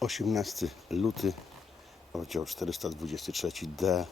18 luty, oddział 423D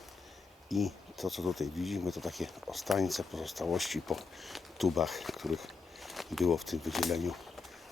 i to co tutaj widzimy to takie ostańce, pozostałości po tubach, których było w tym wydzieleniu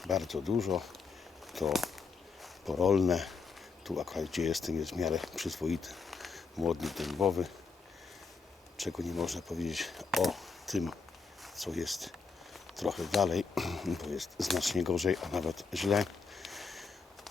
bardzo dużo. To porolne, tu akurat gdzie jestem jest w miarę przyzwoity młodny dębowy, czego nie można powiedzieć o tym, co jest trochę dalej, bo jest znacznie gorzej, a nawet źle.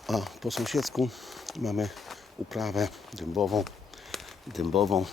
A po sąsiedzku mamy uprawę dębową, dębową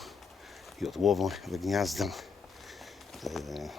jodłową we gniazda. E,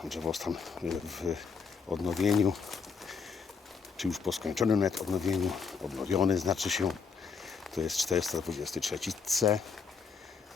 Drzewostan w odnowieniu, czy już po skończonym net odnowieniu, odnowiony znaczy się, to jest 423C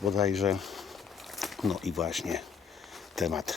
bodajże. No i właśnie temat,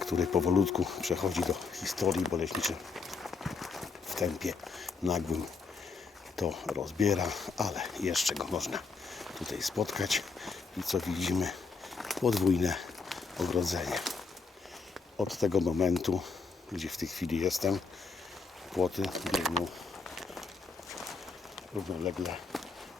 który powolutku przechodzi do historii, bo leśniczy tempie nagłym to rozbiera, ale jeszcze go można tutaj spotkać i co widzimy podwójne ogrodzenie. Od tego momentu, gdzie w tej chwili jestem, płoty biegną równolegle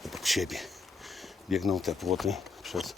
obok siebie. Biegną te płoty przez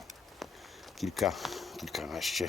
kilka, kilkanaście,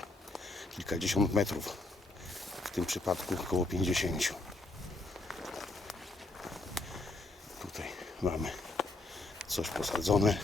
kilkadziesiąt metrów. W tym przypadku około 50. Tutaj mamy coś posadzone.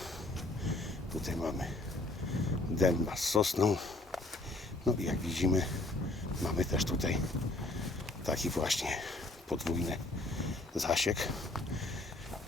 Tutaj mamy dęba z sosną. No i jak widzimy, mamy też tutaj taki właśnie podwójny zasiek.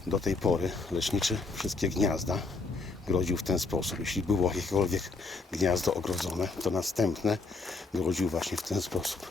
Do tej pory leczniczy wszystkie gniazda grodził w ten sposób. Jeśli było jakiekolwiek gniazdo ogrodzone, to następne grodził właśnie w ten sposób.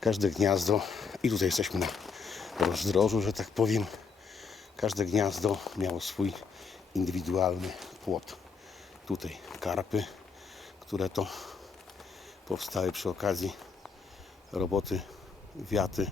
Każde gniazdo, i tutaj jesteśmy na rozdrożu, że tak powiem, każde gniazdo miało swój indywidualny płot. Tutaj karpy, które to powstały przy okazji roboty wiaty,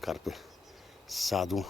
karpy z sadu.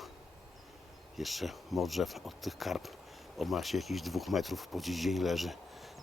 Jeszcze modrzew od tych karp o masie jakichś dwóch metrów po dziś dzień leży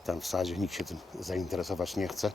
tam w sadzie. Nikt się tym zainteresować nie chce.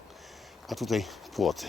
A tutaj płoty.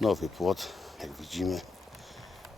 Nowy płot, jak widzimy,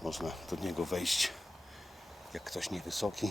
można do niego wejść. Jak ktoś niewysoki,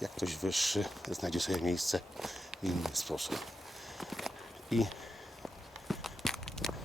jak ktoś wyższy, znajdzie sobie miejsce w inny sposób. I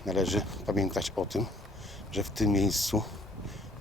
należy pamiętać o tym, że w tym miejscu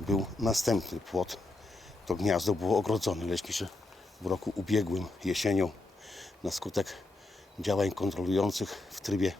był następny płot. To gniazdo było ogrodzone leśnicze w roku ubiegłym, jesienią, na skutek działań kontrolujących w trybie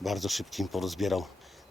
bardzo szybkim porozbierał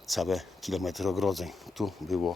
całe kilometry ogrodzeń. Tu było,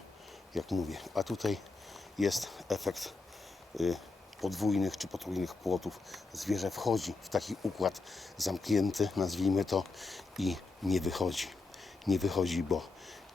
jak mówię, a tutaj jest efekt podwójnych czy potrójnych płotów. Zwierzę wchodzi w taki układ zamknięty, nazwijmy to, i nie wychodzi. Nie wychodzi, bo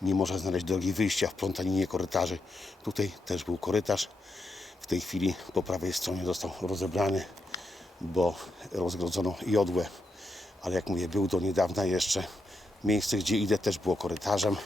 nie może znaleźć drogi wyjścia w plątaninie korytarzy. Tutaj też był korytarz. W tej chwili po prawej stronie został rozebrany, bo rozgrodzono jodłę. Ale jak mówię, był do niedawna jeszcze miejsce, gdzie idę, też było korytarzem.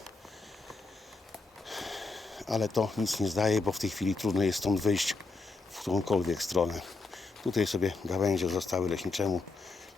Ale to nic nie zdaje, bo w tej chwili trudno jest stąd wyjść w którąkolwiek stronę. Tutaj sobie gałęzie zostały leśniczemu,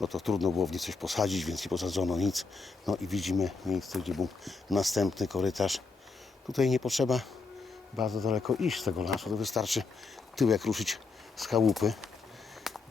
no to trudno było w nie coś posadzić, więc nie posadzono nic. No i widzimy miejsce, gdzie był następny korytarz. Tutaj nie potrzeba bardzo daleko iść z tego lasu, to wystarczy tyłek ruszyć z chałupy,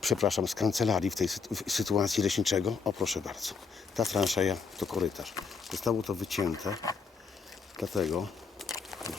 przepraszam, z kancelarii w tej sytuacji leśniczego. O proszę bardzo, ta transzeja to korytarz. Zostało to wycięte, dlatego,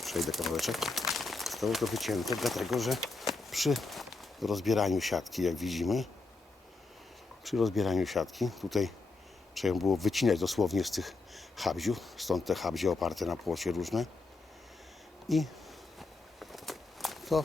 przejdę kawałeczek, zostało to wycięte, dlatego że przy rozbieraniu siatki, jak widzimy, przy rozbieraniu siatki, tutaj trzeba było wycinać dosłownie z tych habziów, stąd te habzie oparte na płocie różne i to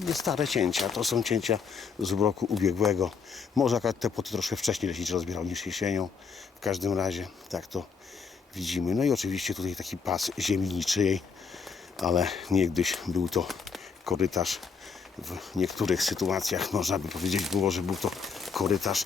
nie stare cięcia, to są cięcia z roku ubiegłego. Może akurat te płoty troszkę wcześniej leśniczy rozbierał niż jesienią. W każdym razie tak to widzimy. No i oczywiście tutaj taki pas ziemi niczyjej, ale niegdyś był to korytarz. W niektórych sytuacjach można by powiedzieć było, że był to korytarz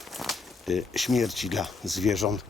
y, śmierci dla zwierząt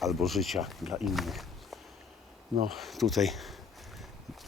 albo życia dla innych. No tutaj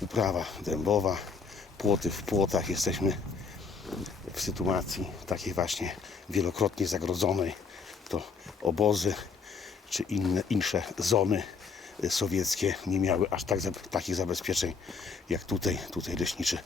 uprawa dębowa, płoty w płotach. Jesteśmy w sytuacji takiej właśnie wielokrotnie zagrodzonej. To obozy czy inne, insze zony sowieckie nie miały aż tak, takich zabezpieczeń jak tutaj. Tutaj leśniczy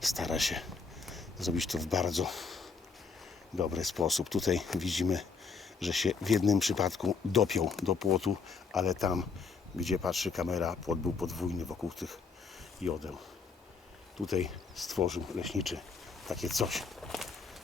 stara się zrobić to w bardzo dobry sposób. Tutaj widzimy, że się w jednym przypadku dopiął do płotu, ale tam, gdzie patrzy kamera, płot był podwójny wokół tych jodeł. Tutaj stworzył leśniczy takie coś.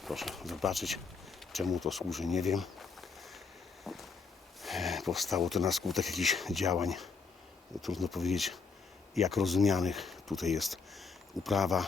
Proszę zobaczyć, czemu to służy, nie wiem. Powstało to na skutek jakichś działań, trudno powiedzieć, jak rozumianych. Tutaj jest uprawa, e,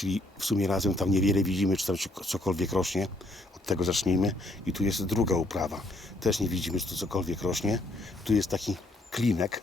czyli w sumie razem tam niewiele widzimy, czy tam cokolwiek rośnie. Od tego zacznijmy. I tu jest druga uprawa. Też nie widzimy, czy tu cokolwiek rośnie. Tu jest taki klinek,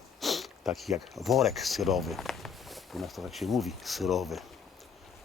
taki jak worek syrowy. U nas to tak się mówi, syrowy.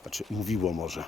Znaczy mówiło może.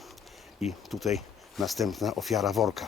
I tutaj następna ofiara worka.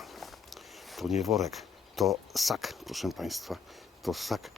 To nie worek, to sak, proszę Państwa. To sak,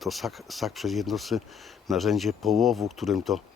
to sak, sak przez jednosy narzędzie połowu, którym to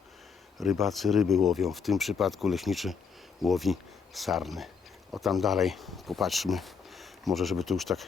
rybacy ryby łowią. W tym przypadku leśniczy łowi sarny. O tam dalej popatrzmy. Może żeby to już tak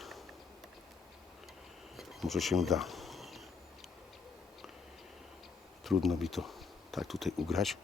może się da. Trudno mi to tak tutaj ugrać.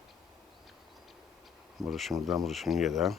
Może się da, może się nie da.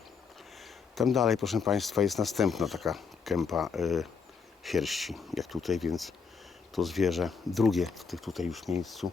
Tam dalej, proszę Państwa, jest następna taka kępa y, sierści, jak tutaj, więc to zwierzę drugie w tych tutaj już miejscu,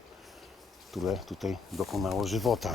które tutaj dokonało żywota.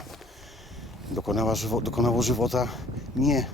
Dokonała żywo, dokonało żywota nie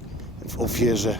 w ofierze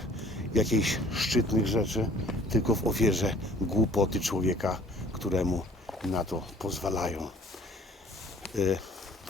jakichś szczytnych rzeczy, tylko w ofierze głupoty człowieka, któremu na to pozwalają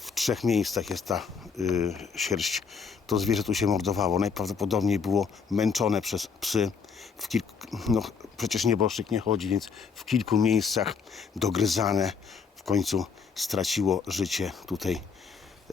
w trzech miejscach jest ta y, sierść. To zwierzę tu się mordowało. Najprawdopodobniej było męczone przez psy. W kilku, no, przecież nieboszczyk nie chodzi, więc w kilku miejscach dogryzane. W końcu straciło życie tutaj,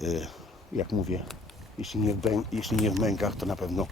y, jak mówię, jeśli nie, jeśli nie w mękach, to na pewno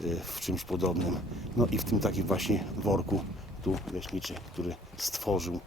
y, w czymś podobnym. No i w tym takim właśnie worku tu leśniczy, który stworzył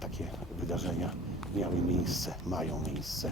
takie wydarzenia miały miejsce, mają miejsce.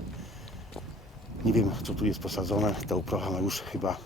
Nie wiem, co tu jest posadzone. Ta uprawa ma już chyba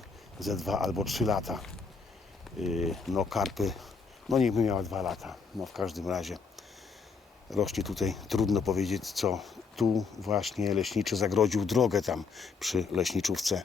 ze dwa albo trzy lata. No karpy, no niech by miała dwa lata. No w każdym razie rośnie tutaj, trudno powiedzieć co. Tu właśnie leśniczy zagrodził drogę tam przy leśniczówce.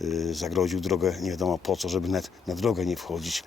Yy, Zagrodził drogę, nie wiadomo po co, żeby nawet na drogę nie wchodzić.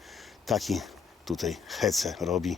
Taki tutaj hece robi.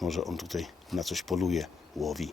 Może on tutaj na coś poluje, łowi.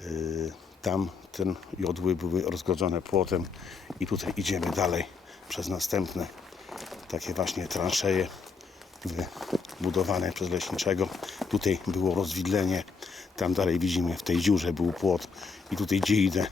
Yy, Tam ten jodły były rozgodzone płotem i tutaj idziemy dalej przez następne takie właśnie transzeje budowane przez leśniczego. Tutaj było rozwidlenie. Tam dalej widzimy w tej dziurze był płot i tutaj gdzie idę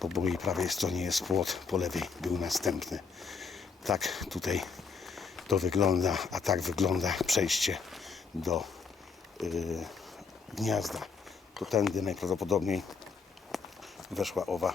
po mojej prawej stronie jest płot, po lewej był następny. Tak tutaj to wygląda, a tak wygląda przejście do yy, gniazda. To tędy najprawdopodobniej weszła owa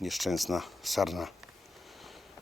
nieszczęsna sarna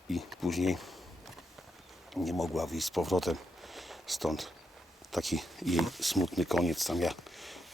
i później nie mogła wyjść z powrotem. Stąd taki jej smutny koniec. Tam ja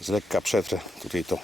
z lekka przetrę tutaj to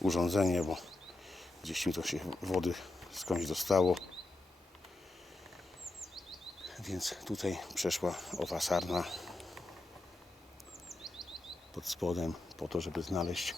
urządzenie, bo gdzieś mi to się wody skądś dostało. Więc tutaj przeszła owa sarna pod spodem po to, żeby znaleźć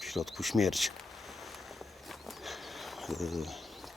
w środku śmierć. Yy,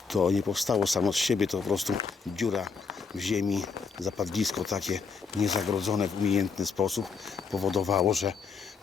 To nie powstało samo z siebie, to po prostu dziura w ziemi, zapadlisko takie niezagrodzone w umiejętny sposób powodowało, że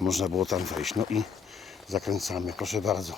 można było tam wejść. No i zakręcamy, proszę bardzo.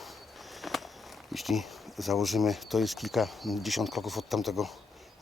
Jeśli założymy, to jest kilkadziesiąt kroków od tamtego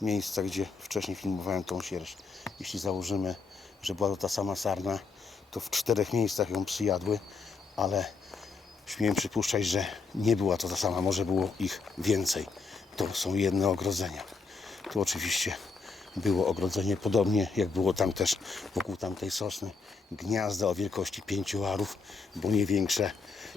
miejsca, gdzie wcześniej filmowałem tą sierść. Jeśli założymy, że była to ta sama sarna, to w czterech miejscach ją przyjadły, ale śmiem przypuszczać, że nie była to ta sama, może było ich więcej. To są jedne ogrodzenia. Tu oczywiście było ogrodzenie, podobnie jak było tam też wokół tamtej sosny. Gniazda o wielkości pięciu arów, bo nie większe.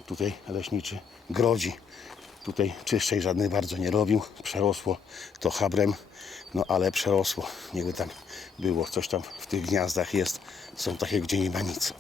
Tutaj leśniczy grodzi. Tutaj czyszczej żadnych bardzo nie robił. Przerosło to habrem, no ale przerosło. Niechby tam było. Coś tam w tych gniazdach jest. Są takie, gdzie nie ma nic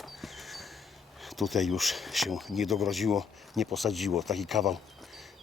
tutaj już się nie dogrodziło, nie posadziło. Taki kawał,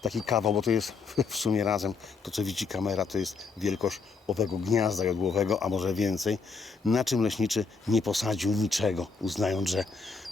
taki kawał, bo to jest w sumie razem, to co widzi kamera, to jest wielkość owego gniazda jodłowego, a może więcej, na czym leśniczy nie posadził niczego, uznając, że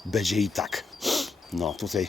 będzie i tak. No tutaj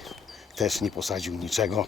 też nie posadził niczego,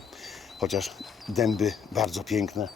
chociaż dęby bardzo piękne,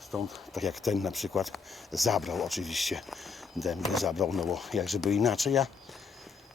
stąd, tak jak ten na przykład, zabrał oczywiście dęby, zabrał, no bo jak żeby inaczej. Ja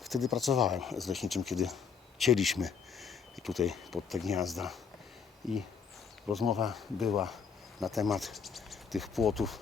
wtedy pracowałem z leśniczym, kiedy cieliśmy tutaj pod te gniazda i rozmowa była na temat tych płotów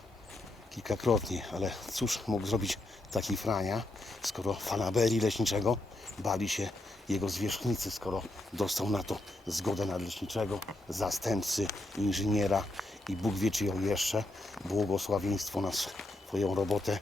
kilkakrotnie, ale cóż mógł zrobić taki frania, skoro fanaberii leśniczego bali się jego zwierzchnicy, skoro dostał na to zgodę nadleśniczego, zastępcy, inżyniera i Bóg wie czy ją jeszcze, błogosławieństwo na swoją robotę,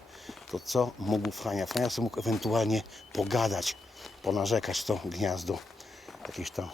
to co mógł Frania? Frania sobie mógł ewentualnie pogadać, ponarzekać to gniazdo, jakieś tam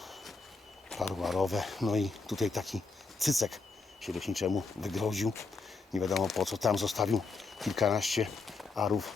parłarowe. No i tutaj taki cycek się leśniczemu wygroził. Nie wiadomo po co. Tam zostawił kilkanaście arów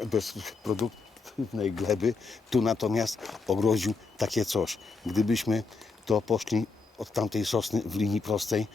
bezproduktywnej gleby. Tu natomiast ogroził takie coś. Gdybyśmy to poszli od tamtej sosny w linii prostej,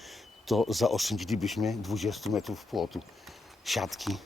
to zaoszczędzilibyśmy 20 metrów płotu. Siatki,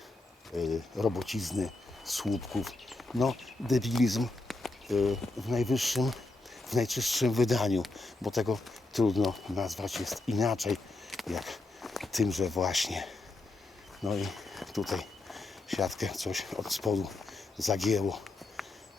y, robocizny, słupków. No, debilizm y, w najwyższym, w najczystszym wydaniu, bo tego trudno nazwać jest inaczej, jak tymże właśnie. No i tutaj siatkę coś od spodu zagięło,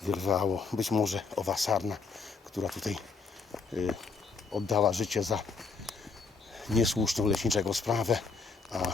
wyrwało. Być może owa sarna, która tutaj y, oddała życie za niesłuszną leśniczego sprawę, a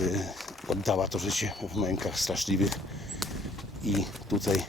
y, oddała to życie w mękach straszliwych i tutaj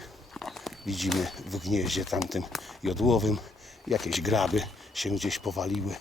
widzimy w gnieździe tamtym jodłowym jakieś graby się gdzieś powaliły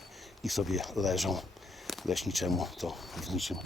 i sobie leżą. Leśniczemu to w niczym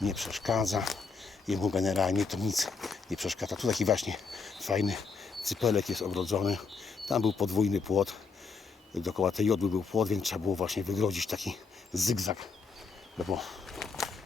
nie przeszkadza. Jemu generalnie to nic nie przeszkadza. Tu taki właśnie fajny cypelek jest ogrodzony. Tam był podwójny płot. Dookoła tej jodły był płot, więc trzeba było właśnie wygrodzić taki zygzak. No bo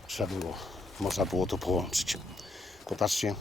trzeba było, można było to połączyć. Popatrzcie,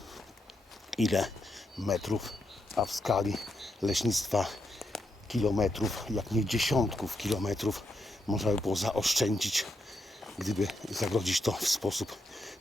ile metrów, a w skali leśnictwa kilometrów, jak nie dziesiątków kilometrów można by było zaoszczędzić, gdyby zagrodzić to w sposób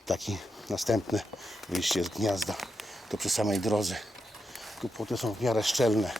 taki następny wyjście z gniazda to przy samej drodze. Tu płoty są w miarę szczelne,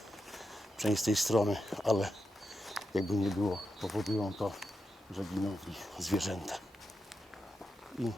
przynajmniej z tej strony, ale jakby nie było, powodują to, że giną w nich zwierzęta. I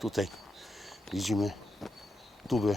tutaj widzimy tuby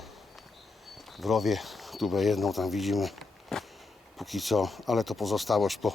w rowie, tubę jedną tam widzimy póki co, ale to pozostałość po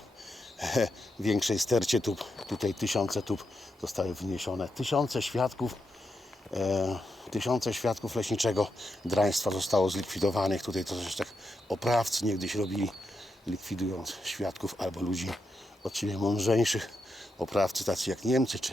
większej stercie tub. Tutaj tysiące tub zostały wyniesione. Tysiące świadków, e, tysiące świadków leśniczego draństwa zostało zlikwidowanych. Tutaj to też tak oprawcy niegdyś robili, likwidując świadków albo ludzi od siebie mądrzejszych. Oprawcy tacy jak Niemcy czy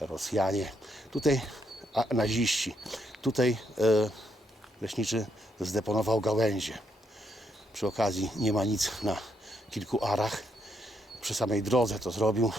Rosjanie. Tutaj a, naziści. Tutaj e, leśniczy zdeponował gałęzie. Przy okazji nie ma nic na kilku arach. Przy samej drodze to zrobił.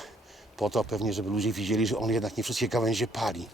Po to pewnie, żeby ludzie widzieli, że on jednak nie wszystkie gałęzie pali.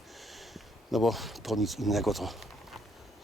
No bo po nic innego to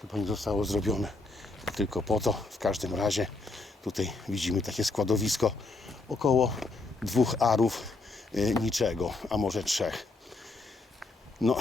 chyba nie zostało zrobione. Tylko po to. W każdym razie tutaj widzimy takie składowisko około dwóch arów y, niczego, a może trzech. No,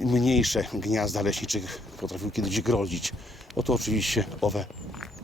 mniejsze gniazda leśniczych potrafiły kiedyś grodzić. Oto oczywiście owe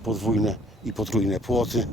podwójne i potrójne płoty,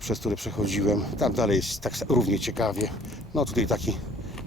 przez które przechodziłem. Tam dalej jest tak równie ciekawie. No tutaj taki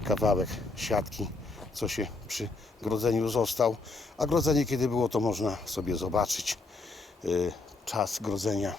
kawałek siatki, co się przy grodzeniu został. A grodzenie kiedy było, to można sobie zobaczyć. Yy, Czas grodzenia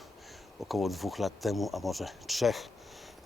około dwóch lat temu, a może trzech.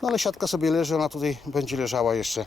No ale siatka sobie leży, ona tutaj będzie leżała jeszcze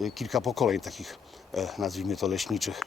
y, kilka pokoleń takich, e, nazwijmy to leśniczych